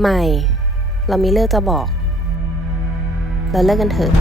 ใหม่ เรามีเรื่องจะบอก เราเลิกกันเถอะ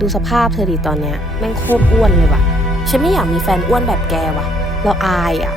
ดูสภาพเธอดีตอนเนี้ยแม่งโคตรอ้วนเลยว่ะ ฉันไม่อยากมีแฟนอ้วนแบบแกว่ะ เราอายอะ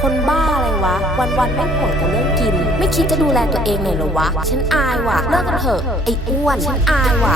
คนบ้าอะไรวะวันๆแม่งห่วงแต่เรื่องกิน ไม่คิดจะดูแลตัวเองหน่อยเหรอวะ ฉันอายว่ะ เลิกกันเถอะ ไอ้อ้วน ฉันอายว่ะ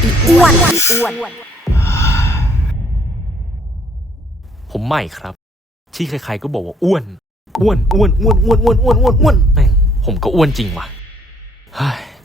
ไอ้อ้วนอ้วน ผมใหม่ครับ ที่ใครๆก็บอกว่าอ้วน อ้วน อ้วน อ้วน อ้วน อ้วน อ้วน อ้วน อ้วนแม่ง ผมก็อ้วนจริงว่ะ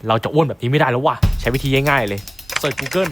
เราจะอ้วนแบบนี้ไม่ได้แล้วว่ะ ใช้วิธีง่ายๆเลยเสิร์ช Google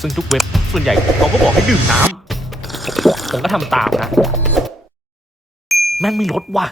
ซึ่งทุกเว็บส่วนใหญ่เขาก็บอกให้ดื่มน้ำผมก็ทำตามนะ แม่งไม่ลดว่ะ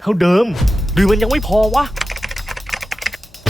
เท่าเดิม ดื่มมันยังไม่พอวะ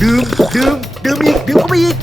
ดื่มดื่มดื่มอีก ดื่มเข้าไปอีก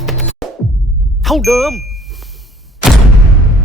เท่าเดิม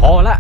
พอละ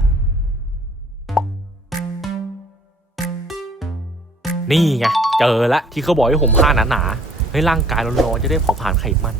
นี่ไง เจอละที่เขาบอกให้ผมผ้าหนาๆให้ร่างกายร้อนๆจะได้เผาผลาญไขมัน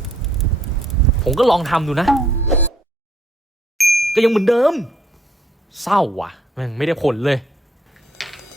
ผมก็ลองทำดูนะ ก็ยังเหมือนเดิม เศร้าว่ะแม่งไม่ได้ผลเลย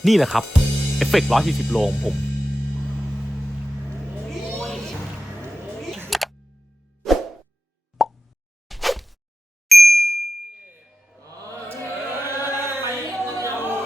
นี่แหละครับ เอฟเฟกต์ร้อยสี่สิบโลของผม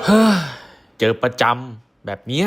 เฮ้อเจอประจำแบบเนี้ย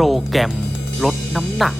รแกรมลดน้ำหนัก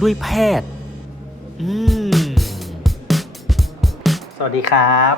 ด้วยแพทย์ อืม สวัสดีครับ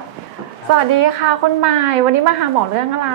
สวัสดีค่ะคุณหมายวันนี้มาหาหมอเรื่องอะไร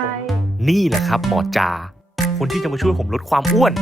นี่แหละครับ หมอจา คนที่จะมาช่วยผมลดความอ้วน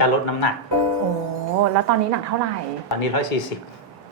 การลดน้ำหนัก โอ้แล้วตอนนี้หนักเท่าไหร่ ตอนนี้ร้อยสี่สิบ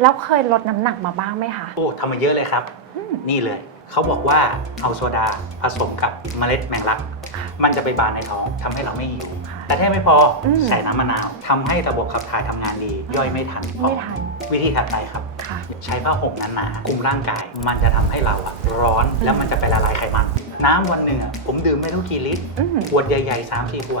แล้วเคยลดน้ำหนักมาบ้างไหมคะ โอ้ทำมาเยอะเลยครับ อืม นี่เลย เขาบอกว่าเอาโซดาผสมกับเมล็ดแมงลักค่ะมันจะไปบานในท้องทำให้เราไม่หิว ค่ะ แต่แค่ไม่พออม ใส่น้ำมะนาวทำให้ระบบขับถ่ายทำงานดี ย่อยไม่ทันไม่ทันวิธีถัดไปครับ ค่ะ ใช้ผ้าห่มหนาๆคลุมร่างกาย มันจะทำให้เราอะร้อนแล้วมันจะไปละลายไขมัน น้ำวันหนึ่งอะผมดื่มไม่รู้กี่ลิตร อืมขวดใหญ่ๆสามสี่ขว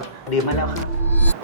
ด ดื่มมาแล้วครับ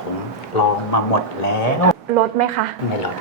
ผมลองมาหมดแล้วลดไหมคะ ไม่ลด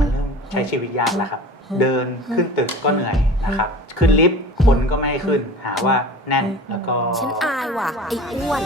มันเริ่มใช้ชีวิตยากแล้วครับ เดินขึ้นตึกก็เหนื่อยนะครับ ขึ้นลิฟต์คนก็ไม่ให้ขึ้น หาว่าแน่นแล้วก็ฉันอายว่ะไอ้อ้วน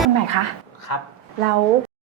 คุณหมายคะครับ แล้ว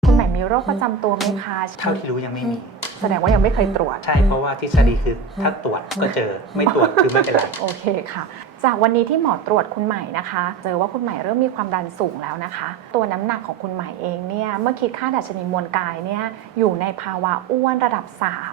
คุณหมายมีโรคประจำตัวไหมคะเท่าที่รู้ยังไม่มีแสดงว่ายังไม่เคยตรวจ ใช่เพราะว่าทฤษฎีคือถ้าตรวจก็เจอไม่ตรวจคือไม่เป็นไร โอเคค่ะ จากวันนี้ที่หมอตรวจคุณใหม่นะคะ เจอว่าคุณใหม่เริ่มมีความดันสูงแล้วนะคะ ตัวน้ำหนักของคุณใหม่เองเนี่ยเมื่อคิดค่าดัชนีมวลกายเนี่ยอยู่ในภาวะอ้วนระดับ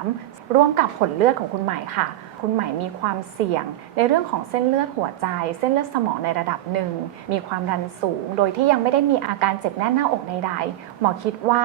3 ร่วมกับผลเลือดของคุณใหม่ค่ะ คุณใหม่มีความเสี่ยง ในเรื่องของเส้นเลือดหัวใจ เส้นเลือดสมองในระดับหนึ่ง มีความดันสูง โดยที่ยังไม่ได้มีอาการเจ็บแน่นหน้าอกใดๆหมอคิดว่า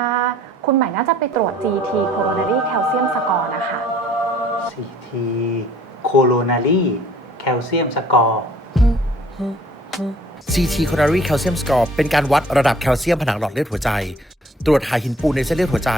คุณใหม่น่าจะไปตรวจ GT coronary calcium score นะคะ CT coronary calcium score CT coronary calcium score เป็นการวัดระดับแคลเซียมผนังหลอดเลือดหัวใจ ตรวจหาหินปูนในเส้นเลือดหัวใจ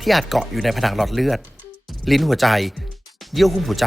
ที่อาจเกาะอยู่ในผนังหลอดเลือด ลิ้นหัวใจ เยื่อหุ้มหัวใจ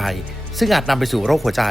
ซึ่งอาจนำไปสู่โรคหัวใจ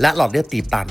และหลอดเลือดตีบตัน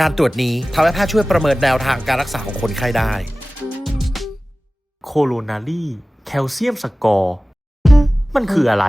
การตรวจนี้ทำให้แพทย์ช่วยประเมินแนวทางการรักษาของคนไข้ได้โคโรนารีแคลเซียมสกอร์มันคืออะไร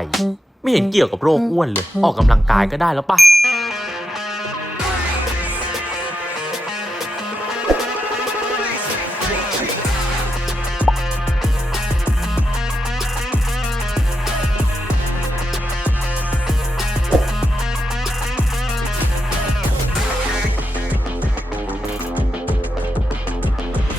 ไม่เห็นเกี่ยวกับโรคอ้วนเลย ออกกำลังกายก็ได้แล้วปะ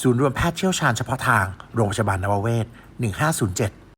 ศูนย์รวมแพทย์เชี่ยวชาญเฉพาะทาง โรงพยาบาลนวเวศ 1507